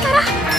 から